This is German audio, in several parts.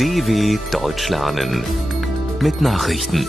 DW Deutsch lernen mit Nachrichten.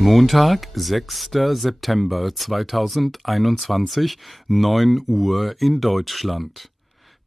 Montag, 6. September 2021, 9 Uhr in Deutschland.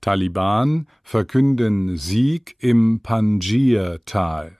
Taliban verkünden Sieg im Panjir-Tal.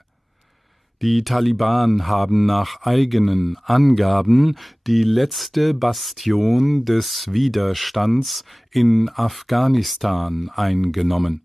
Die Taliban haben nach eigenen Angaben die letzte Bastion des Widerstands in Afghanistan eingenommen.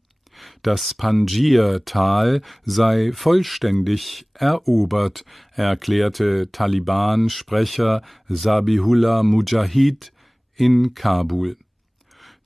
Das Panjir-Tal sei vollständig erobert, erklärte Taliban-Sprecher Sabihullah Mujahid in Kabul.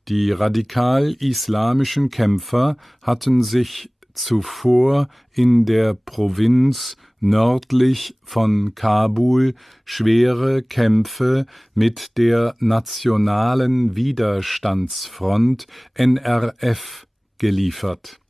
Die radikal-islamischen Kämpfer hatten sich zuvor in der Provinz nördlich von Kabul schwere Kämpfe mit der Nationalen Widerstandsfront NRF geliefert.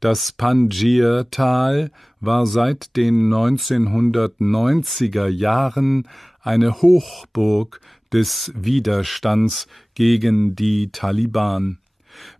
Das Panjir-Tal war seit den 1990er Jahren eine Hochburg des Widerstands gegen die Taliban.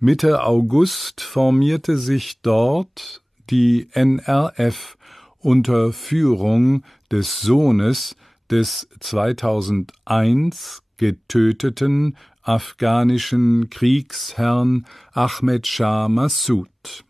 Mitte August formierte sich dort die NRF unter Führung des Sohnes des 2001 getöteten afghanischen Kriegsherrn Ahmed Shah Massoud.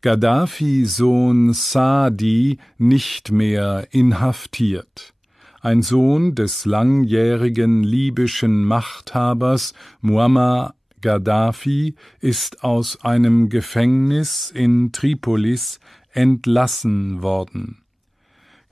Gaddafi-Sohn Saadi nicht mehr inhaftiert. Ein Sohn des langjährigen libyschen Machthabers Muammar Gaddafi ist aus einem Gefängnis in Tripolis entlassen worden.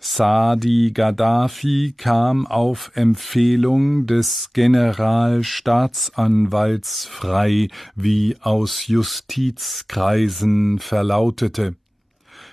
Saadi Gaddafi kam auf Empfehlung des Generalstaatsanwalts frei, wie aus Justizkreisen verlautete.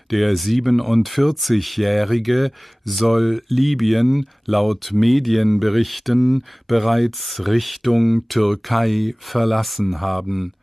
Der 47-Jährige soll Libyen laut Medienberichten bereits Richtung Türkei verlassen haben.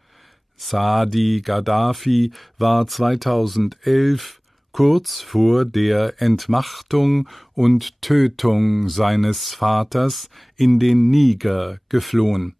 Saadi Gaddafi war 2011 kurz vor der Entmachtung und Tötung seines Vaters in den Niger geflohen.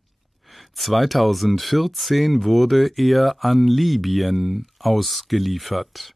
2014 wurde er an Libyen ausgeliefert.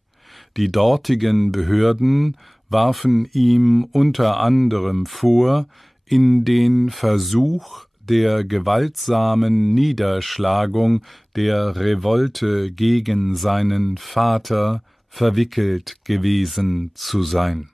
Die dortigen Behörden warfen ihm unter anderem vor, in den Versuch der gewaltsamen Niederschlagung der Revolte gegen seinen Vater verwickelt gewesen zu sein.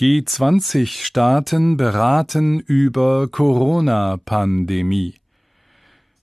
G20-Staaten beraten über Corona-Pandemie.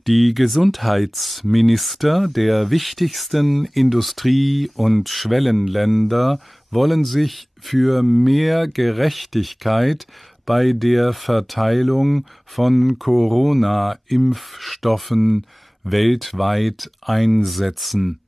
Die Gesundheitsminister der wichtigsten Industrie- und Schwellenländer wollen sich für mehr Gerechtigkeit bei der Verteilung von Corona-Impfstoffen weltweit einsetzen.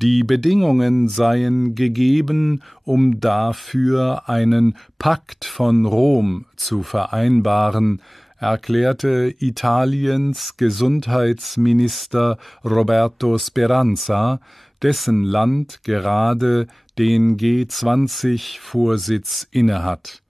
Die Bedingungen seien gegeben, um dafür einen Pakt von Rom zu vereinbaren, erklärte Italiens Gesundheitsminister Roberto Speranza, dessen Land gerade den G20-Vorsitz innehat.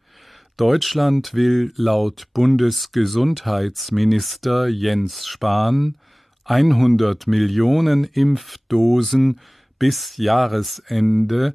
Deutschland will laut Bundesgesundheitsminister Jens Spahn 100 Millionen Impfdosen bis Jahresende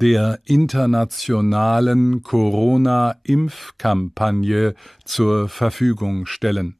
der internationalen Corona-Impfkampagne zur Verfügung stellen.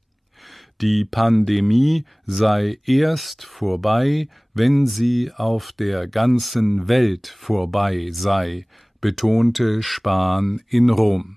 Die Pandemie sei erst vorbei, wenn sie auf der ganzen Welt vorbei sei, betonte Spahn in Rom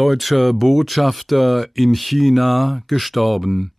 deutscher Botschafter in China gestorben.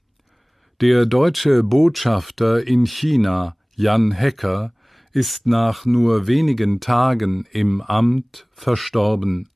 Der deutsche Botschafter in China, Jan Hecker, ist nach nur wenigen Tagen im Amt verstorben.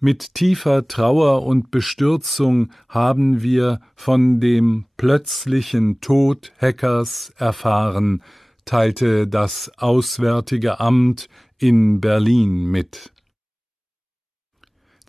Mit tiefer Trauer und Bestürzung haben wir von dem plötzlichen Tod Heckers erfahren, teilte das Auswärtige Amt in Berlin mit.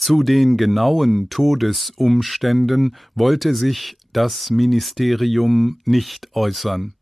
Zu den genauen Todesumständen wollte sich das Ministerium nicht äußern.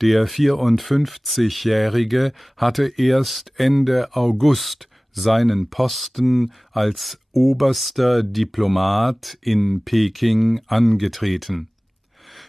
Der 54-Jährige hatte erst Ende August seinen Posten als oberster Diplomat in Peking angetreten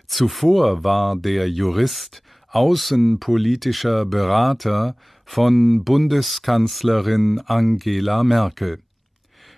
Zuvor war der Jurist außenpolitischer Berater von Bundeskanzlerin Angela Merkel.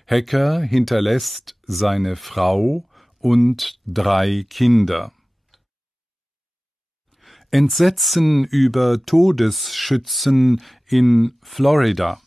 Hecker hinterlässt seine Frau und drei Kinder. Entsetzen über Todesschützen in Florida.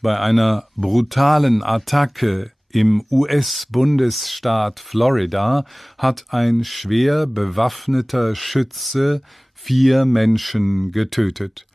Bei einer brutalen Attacke im US-Bundesstaat Florida hat ein schwer bewaffneter Schütze vier Menschen getötet.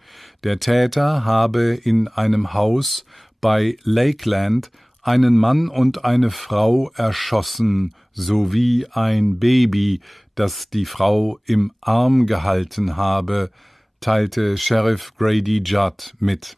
Der Täter habe in einem Haus bei Lakeland einen Mann und eine Frau erschossen sowie ein Baby, das die Frau im Arm gehalten habe, teilte Sheriff Grady Judd mit.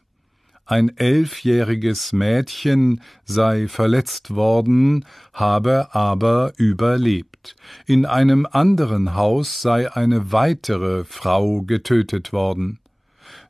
Ein elfjähriges Mädchen sei verletzt worden, habe aber überlebt. In einem anderen Haus sei eine weitere Frau getötet worden.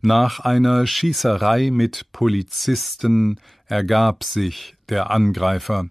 Nach einer Schießerei mit Polizisten ergab sich der Angreifer.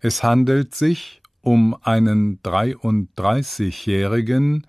Es handelt sich um einen 33-Jährigen,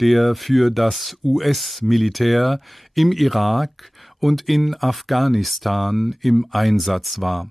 der für das US-Militär im Irak und in Afghanistan im Einsatz war.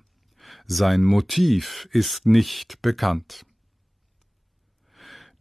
Sein Motiv ist nicht bekannt.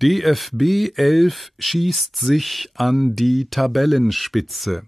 DFB 11 schießt sich an die Tabellenspitze.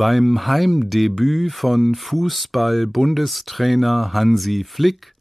Beim Heimdebüt von Fußball-Bundestrainer Hansi Flick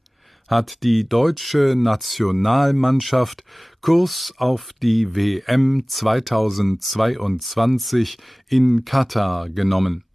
hat die deutsche Nationalmannschaft Kurs auf die WM 2022 in Katar genommen.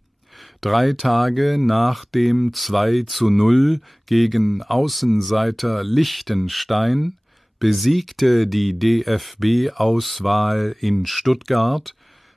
Drei Tage nach dem 2 zu 0 gegen Außenseiter Liechtenstein besiegte die DFB-Auswahl in Stuttgart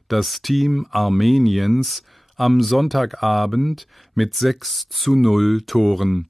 das Team Armeniens am Sonntagabend mit 6 zu 0 Toren.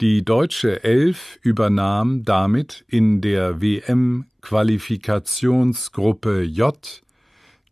Die deutsche Elf übernahm damit in der WM-Qualifikationsgruppe J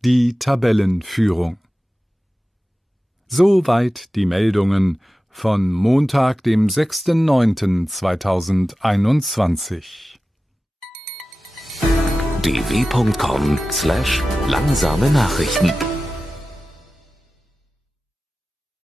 die Tabellenführung. Soweit die Meldungen von Montag, dem 6.9.2021. dw.com/langsame Nachrichten